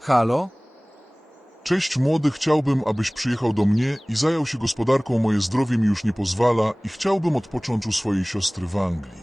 Halo? Cześć młody, chciałbym, abyś przyjechał do mnie i zajął się gospodarką. Moje zdrowie mi już nie pozwala i chciałbym odpocząć u swojej siostry w Anglii.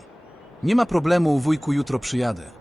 Nie ma problemu, wujku, jutro przyjadę.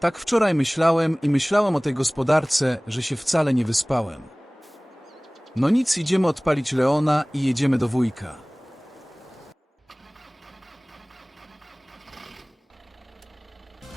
Tak wczoraj myślałem i myślałem o tej gospodarce, że się wcale nie wyspałem. No nic, idziemy odpalić Leona i jedziemy do wujka.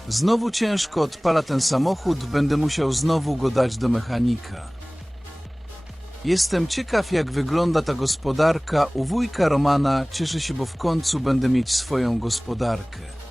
Znowu ciężko odpala ten samochód, będę musiał znowu go dać do mechanika. Jestem ciekaw, jak wygląda ta gospodarka. U wujka Romana cieszę się, bo w końcu będę mieć swoją gospodarkę.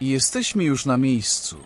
I jesteśmy już na miejscu.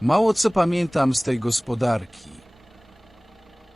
Mało co pamiętam z tej gospodarki.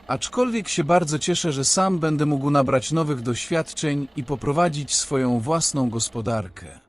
Aczkolwiek się bardzo cieszę, że sam będę mógł nabrać nowych doświadczeń i poprowadzić swoją własną gospodarkę.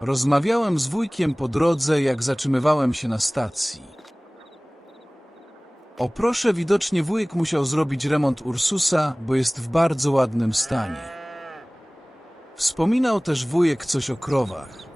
Rozmawiałem z wujkiem po drodze, jak zatrzymywałem się na stacji. O proszę, widocznie wujek musiał zrobić remont Ursusa, bo jest w bardzo ładnym stanie. Wspominał też wujek coś o krowach.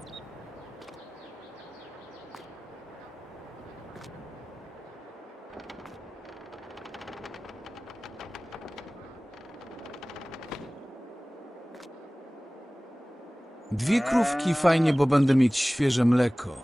Dwie krówki fajnie, bo będę mieć świeże mleko.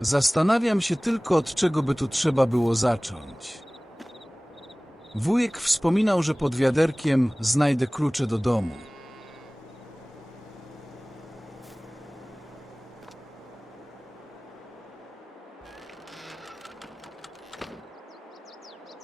Zastanawiam się tylko, od czego by tu trzeba było zacząć. Wujek wspominał, że pod wiaderkiem znajdę klucze do domu.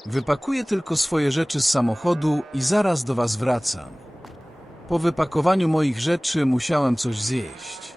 Wypakuję tylko swoje rzeczy z samochodu i zaraz do was wracam. Po wypakowaniu moich rzeczy musiałem coś zjeść.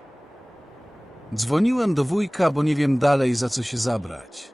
Dzwoniłem do wujka, bo nie wiem dalej za co się zabrać.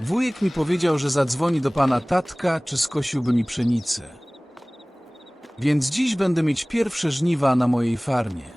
Wujek mi powiedział, że zadzwoni do pana tatka, czy skosiłby mi pszenicę. Więc dziś będę mieć pierwsze żniwa na mojej farmie.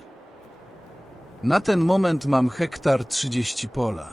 Na ten moment mam hektar 30 pola.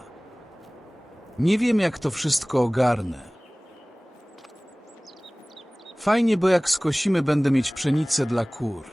Nie wiem jak to wszystko ogarnę. Fajnie, bo jak skosimy, będę mieć pszenicę dla kur.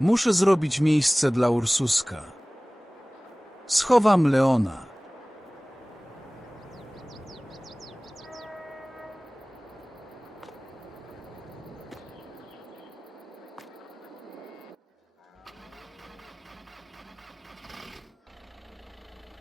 Muszę zrobić miejsce dla Ursuska. Schowam Leona.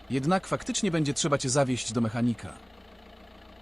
Jednak faktycznie będzie trzeba cię zawieźć do mechanika.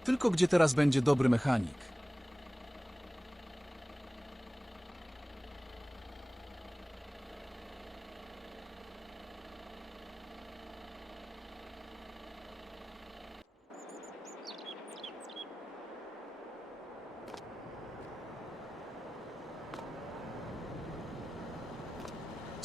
Tylko gdzie teraz będzie dobry mechanik?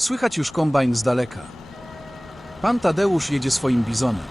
Słychać już kombajn z daleka. Pan Tadeusz jedzie swoim bizonem.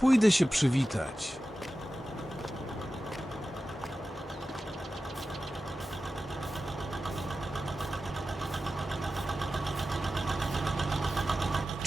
Pójdę się przywitać.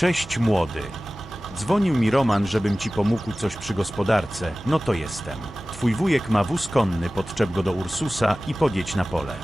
Cześć młody. Dzwonił mi Roman, żebym ci pomógł coś przy gospodarce. No to jestem. Twój wujek ma wóz konny, podczep go do Ursusa i podjedź na pole.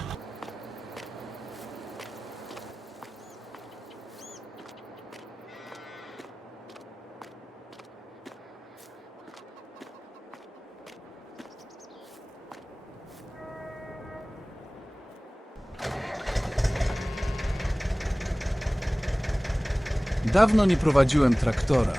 Dawno nie prowadziłem traktora.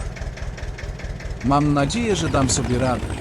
Mam nadzieję, że dam sobie radę.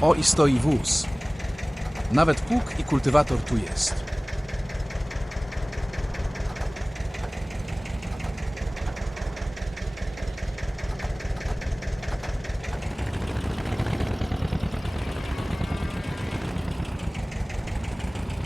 O, i stoi wóz. Nawet pług i kultywator tu jest.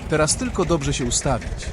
Teraz tylko dobrze się ustawić.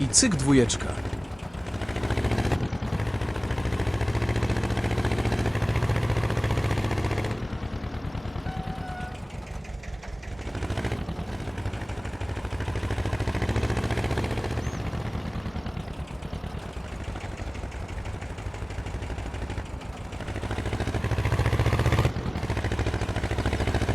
I cyk dwójeczka.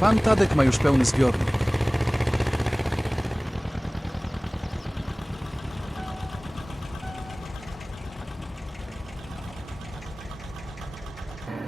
Pan Tadek ma już pełny zbiornik.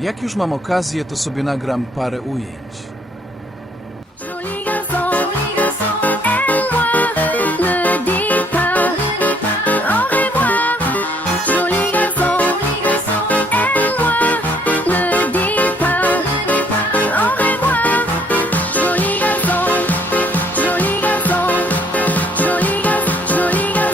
Jak już mam okazję, to sobie nagram parę ujęć.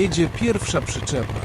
Jedzie pierwsza przyczepa.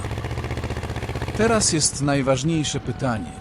Teraz jest najważniejsze pytanie.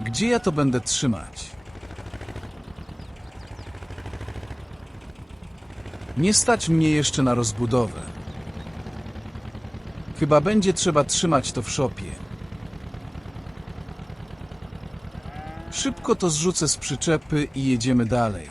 Gdzie ja to będę trzymać? Nie stać mnie jeszcze na rozbudowę. Chyba będzie trzeba trzymać to w szopie. Szybko to zrzucę z przyczepy i jedziemy dalej.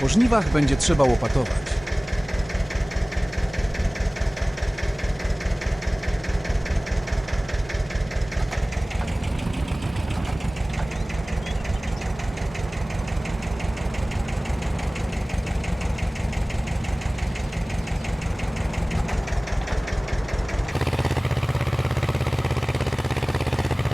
Po żniwach będzie trzeba łopatować.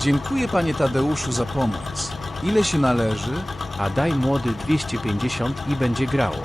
Dziękuję panie Tadeuszu za pomoc. Ile się należy? A daj młody 250 i będzie grało.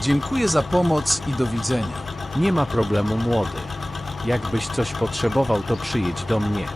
Dziękuję za pomoc i do widzenia. Nie ma problemu młody. Jakbyś coś potrzebował, to przyjedź do mnie.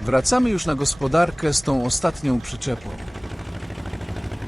Wracamy już na gospodarkę z tą ostatnią przyczepą.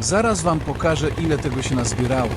Zaraz wam pokażę, ile tego się nazbierało.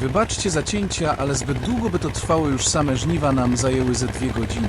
Wybaczcie za cięcia, ale zbyt długo by to trwało, już same żniwa nam zajęły ze dwie godziny.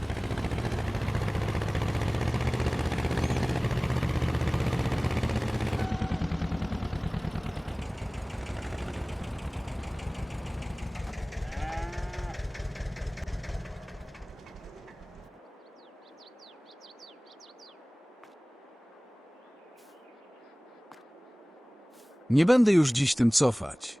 Nie będę już dziś tym cofać.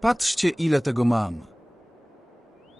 Patrzcie, ile tego mam.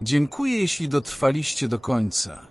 Dziękuję, jeśli dotrwaliście do końca.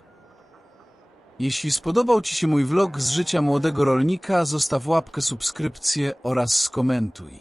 Jeśli spodobał Ci się mój vlog z życia młodego rolnika, zostaw łapkę, subskrypcję oraz skomentuj.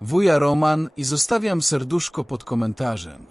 Wuja Roman i zostawiam serduszko pod komentarzem.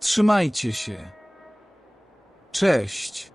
Trzymajcie się. Cześć.